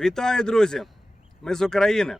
Вітаю, друзі! Ми з України.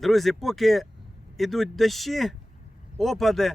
Друзі, поки йдуть дощі, опади,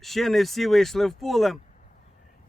ще не всі вийшли в поле.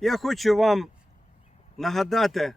Я хочу вам нагадати,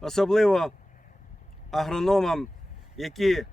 особливо агрономам, які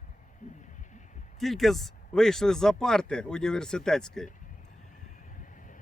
тільки вийшли з-за парти університетської.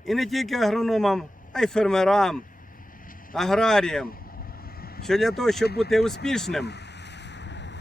І не тільки агрономам, а й фермерам, аграріям, що для того, щоб бути успішним,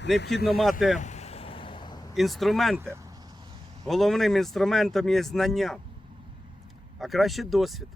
необхідно мати інструменти. Головним інструментом є знання, а краще досвід.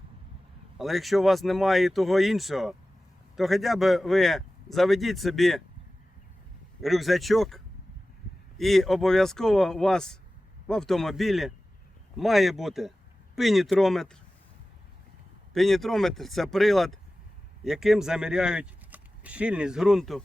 Але якщо у вас немає і того іншого, то хоча б ви заведіть собі рюкзачок і обов'язково у вас в автомобілі має бути пенітрометр. Пенітрометр це прилад, яким заміряють щільність ґрунту,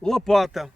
лопата.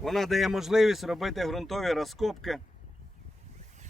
Вона дає можливість робити ґрунтові розкопки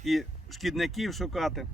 і шкідників шукати.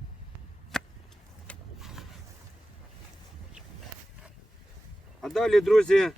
А далі, друзі,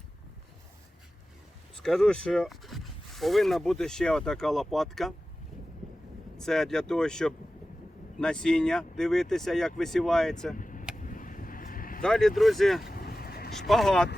скажу, що повинна бути ще отака лопатка. Це для того, щоб насіння дивитися, як висівається. Далі, друзі, шпагат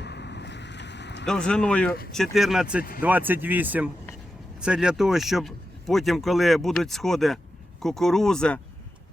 довжиною 14-28. Це для того, щоб потім, коли будуть сходи кукурузи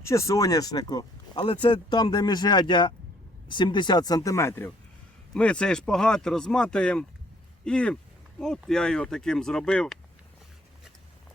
чи соняшнику, але це там, де міжряддя 70 см. Ми цей шпагат розматуємо і от я його таким зробив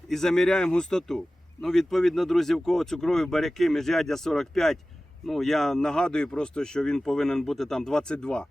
і заміряємо густоту. Ну, відповідно, друзі, в кого цукрові баряки, міжряддя 45. Ну, я нагадую просто, що він повинен бути там 22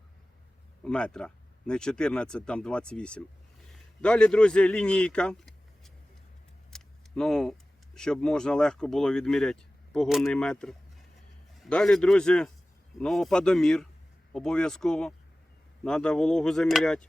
метра, не 14, там 28. Далі, друзі, лінійка. Ну, щоб можна легко було відміряти погонний метр. Далі, друзі, ну, падомір обов'язково. Треба вологу заміряти.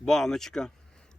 Баночка.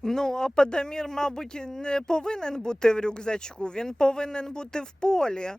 Ну, а Падамір, мабуть, не повинен бути в рюкзачку, він повинен бути в полі.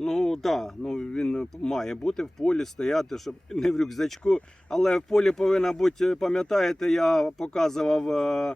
Ну так, да, ну він має бути в полі, стояти, щоб не в рюкзачку. Але в полі повинна бути, пам'ятаєте, я показував, е,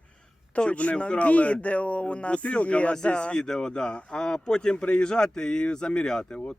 щоб не вкрали відео у нас бутилка, є. у нас да. є відео, да. а потім приїжджати і заміряти. От.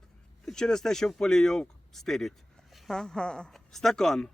Через те, що в полі його стирять. Ага. Стакан.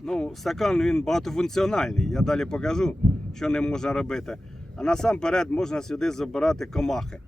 Ну, стакан він багатофункціональний. Я далі покажу, що ним можна робити. А насамперед можна сюди забирати комахи.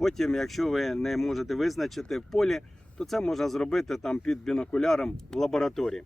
Потім, якщо ви не можете визначити в полі, то це можна зробити там під бінокуляром в лабораторії.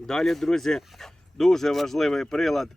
Далі, друзі, дуже важливий прилад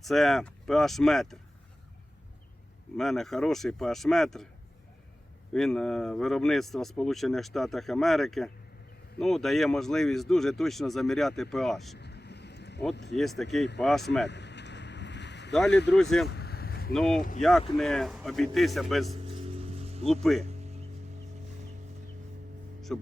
це pH-метр. У мене хороший pH-метр. Він е, виробництва Сполучених Штатів Америки ну, дає можливість дуже точно заміряти pH. От є такий pH-метр. Далі, друзі, ну як не обійтися без лупи. Щоб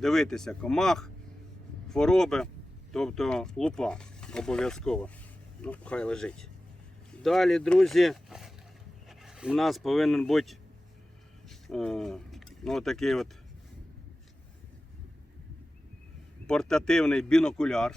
дивитися комах, хвороби, тобто лупа обов'язково. Ну, хай лежить. Далі, друзі, у нас повинен бути е, ну, такий от портативний бінокуляр.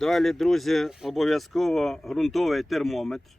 Далі, друзі, обов'язково ґрунтовий термометр.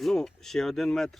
Ну, ще один метр.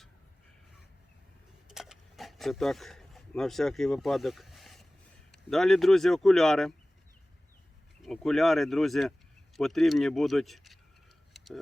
Це так, на всякий випадок. Далі, друзі, окуляри. Окуляри, друзі, потрібні будуть е,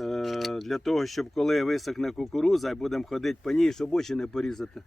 для того, щоб коли висохне кукуруза і будемо ходити по ній, щоб очі не порізати.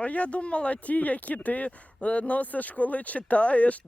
А я думала, ті, які ти е, носиш, коли читаєш.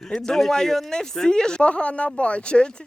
І не думаю, ті. не Це- всі ж погано бачать.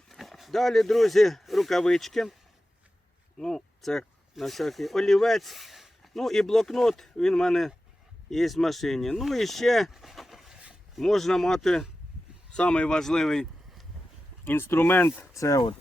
Далі, друзі, рукавички. Ну, це на всякий олівець. Ну і блокнот, він в мене є в машині. Ну і ще можна мати самий важливий інструмент це от.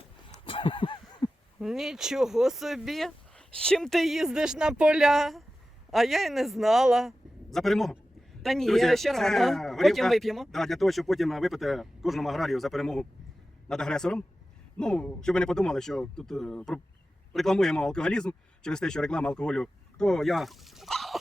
Нічого собі. З чим ти їздиш на поля? А я й не знала. За перемогу. Та ні, Друзі, ще це рано. горілка. Потім вип'ємо. Да, для того, щоб потім випити кожному аграрію за перемогу над агресором. Ну, щоб ви не подумали, що тут е, про- рекламуємо алкоголізм через те, що реклама алкоголю, то я.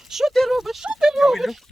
Що ти робиш? Що ти робиш?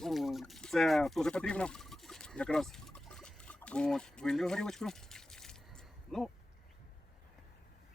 Ну, це теж потрібно. Якраз От, вилю горілочку. Ну,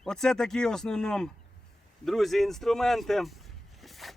Оце такі в основному, друзі, інструменти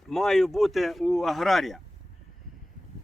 мають бути у аграрія.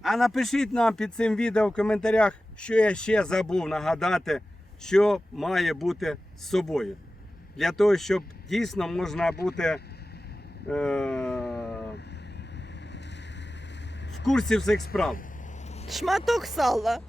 А напишіть нам під цим відео в коментарях, що я ще забув нагадати, що має бути з собою. Для того, щоб дійсно можна бути в курсі всіх справ. Шматок сала.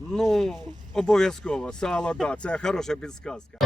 Ну, обов'язково. Сало, да, це хороша підсказка.